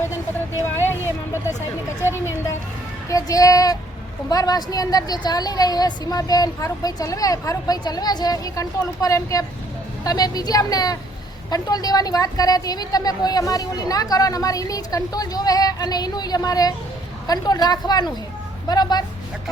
આવેદનપત્ર દેવા આવ્યા છીએ મામલતદાર સાહેબની કચેરીની અંદર કે જે કુંભારવાસની અંદર જે ચાલી રહી છે, સીમાબેન ફારૂકભાઈ ચલવે ફારૂકભાઈ ચલવે છે, એ કંટ્રોલ ઉપર એમ કે તમે બીજી અમને કંટ્રોલ દેવાની વાત કરે તો એવી તમે કોઈ અમારી ઓલી ના કરો અને અમારે એની જ કંટ્રોલ જોવે છે અને એનું જ અમારે કંટ્રોલ રાખવાનું છે. બરાબર?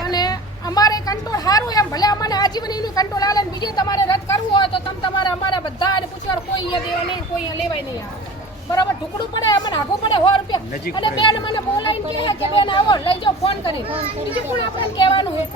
અને અમારે કંટ્રોલ સારું એમ, ભલે અમને આજીવન એનું કંટ્રોલ આવે ને બીજે તમારે રદ કરવું હોય તો તમે તમારે અમારા બધા પૂછવા કોઈ અહીંયા દેવા નહીં, કોઈ અહીંયા લેવાય નહીં. આવે બરાબર? ઢુકડું પડે અમને પડે સો રૂપિયા. અને બેન મને બોલાવીને કહે કે બેન આવો લઈ જાઓ ફોન કરી. બીજું પણ આપણે કહેવાનું હોય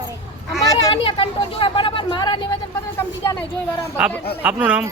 અમારે આની કંટ્રોલ જોવે બરાબર? મારા નિવેદન પત્ર તમે બીજા નહીં જોઈ બરાબર આપનું નામ?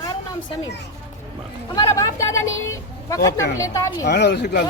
મારું નામ સમીર. અમારા બાપ દાદાની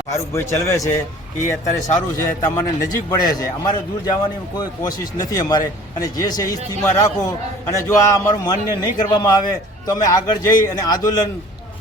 ફારૂકભાઈ ચલવે છે એ અત્યારે સારું છે તમને નજીક પડે છે. અમારે દૂર જવાની કોઈ કોશિશ નથી અમારે. અને જે છે એ સ્થિતિમાં રાખો. અને જો આ અમારું માન્ય નહીં કરવામાં આવે તો અમે આગળ જઈ અને આંદોલન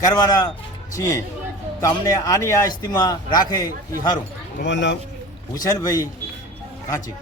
કરવાના છીએ. તો અમને આની આ સ્થિતિમાં રાખે એ સારું તમારું નામ? હુસેનભાઈ કાંચી.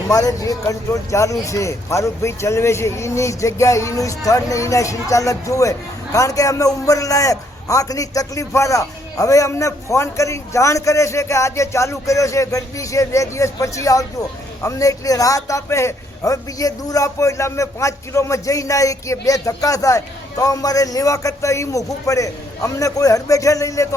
અમારે જે કંટ્રોલ ચાલુ છે ફારૂકભાઈ ચલવે છે એની જગ્યા એનું સ્થળ ને એના સંચાલક જોવે. કારણ કે અમે ઉંમર લાયક આંખની તકલીફ વાળા. હવે અમને ફોન કરી જાણ કરે છે કે આજે ચાલુ કર્યો છે ગરદી છે બે દિવસ પછી આવજો. અમને એટલી રાહત આપે. હવે બીજે દૂર આપો એટલે અમે પાંચ કિલોમાં જઈ ના શકીએ બે ધક્કા થાય. તો અમારે લેવા કરતાં એ મૂકવું પડે. અમને કોઈ હરબેઠે લઈ લે તો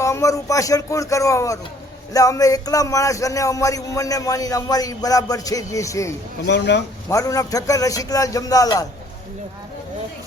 અમારું પાછળ કોણ કરવા વાળું? એટલે અમે એકલા માણસ અને અમારી ઉંમરને માનીને અમારી બરાબર છે જે છે. તમારું નામ? મારું નામ ઠક્કર રસિકલાલ જમદાલાલ.